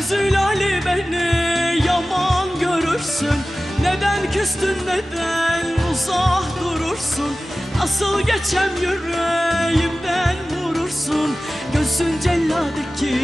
Zülali beni yaman görürsün. Neden küstün neden uzak durursun? Nasıl geçem yüreğimden vurursun. Gözün celladeki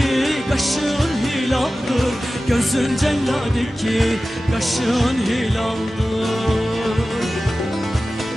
kaşın hilaldır. Gözün celladeki kaşın hilaldır.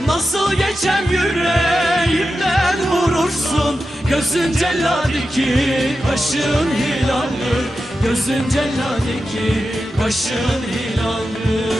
Nasıl geçem yüreğimden vurursun? Gözün celladeki kaşın hilaldir Gözün celladeki kaşın hilaldir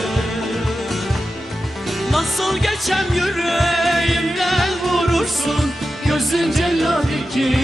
Nasıl geçem yüreğimden vurursun? Gözün celladeki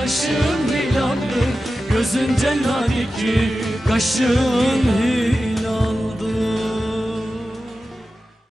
kaşın hilaldir Gözün celladeki kaşın hilaldir